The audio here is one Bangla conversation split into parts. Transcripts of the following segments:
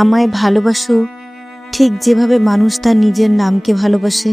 আমায় ভালোবাসো, ঠিক যেভাবে মানুষ তার নিজের নামকে ভালোবাসে।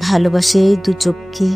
ভালোবাসে এই দু চোখকে,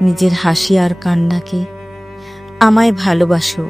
নিজের হাসি আর কান্নাকে। আমায় ভালোবাসো,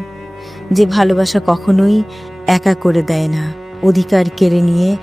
যে ভালোবাসা কখনোই একা করে দেয় না, অধিকার কেড়ে নিয়ে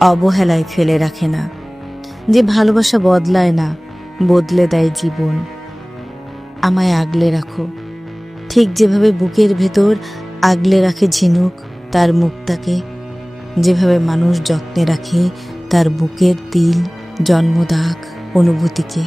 অবহেলায় ফেলে রাখে না। যে ভালোবাসা বদলায় না, বদলে দেয় জীবন। আমায় আগলে রাখো, ঠিক যেভাবে বুকের ভেতর আগলে রাখে ঝিনুক তার মুক্তাকে যেভাবে মানুষ যত্নে রাখে তার বুকের তিল, জন্মদাগ, অনুভূতিকে।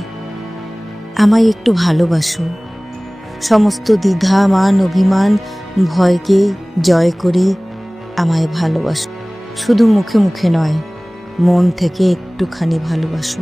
আমায় একটু ভালোবাসো। সমস্ত দ্বিধা, মান, অভিমান, ভয়কে জয় করে আমায় ভালোবাসো। শুধু মুখে মুখে নয়, মন থেকে একটুখানি ভালোবাসো।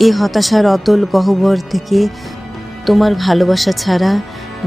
এই হতাশার অতল গহ্বর থেকে তোমার ভালোবাসা ছাড়া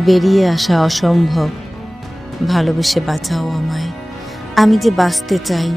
বেরিয়ে আসা অসম্ভব। ভালোবেসে বাঁচাও আমায়। আমি যে বাঁচতে চাই।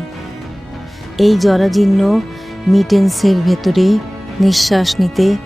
এই জরাজীর্ণ মিটেন্সের ভেতরে নিঃশ্বাস নিতে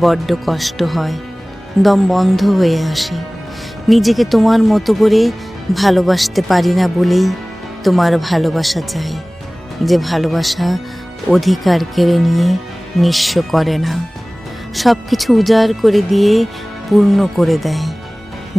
বড্ড কষ্ট হয়। দম বন্ধ হয়ে আসে। নিজেকে তোমার মতো করে ভালোবাসতে পারি না বলেই তোমার ভালোবাসা চাই। যে ভালোবাসা অধিকার কেড়ে নিয়ে নিঃস্ব করে না। সব কিছু উজাড় করে দিয়ে পূর্ণ করে দেয়।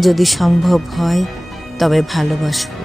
যদি সম্ভব হয়, তবে ভালোবাসো।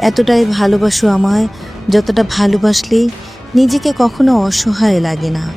এতটাই ভালোবাসো আমায়, যতটা ভালোবাসলেই নিজেকে কখনো অসহায় লাগে না।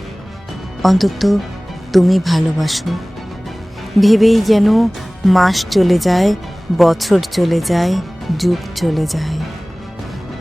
অন্তত তুমি ভালোবাসো। ভেবেই যেন মাস চলে যায়, বছর চলে যায়, যুগ চলে যায়।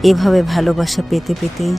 এভাবে ভালোবাসা পেতে পেতে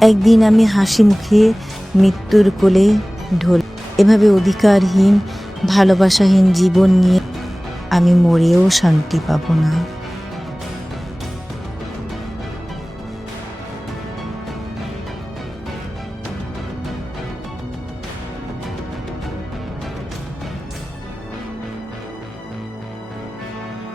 একদিন আমি হাসি মুখে মৃত্যুর কোলে ঢোল এভাবে অধিকারহীন, ভালোবাসাহীন জীবন নিয়ে আমি মরেও শান্তি পাব না।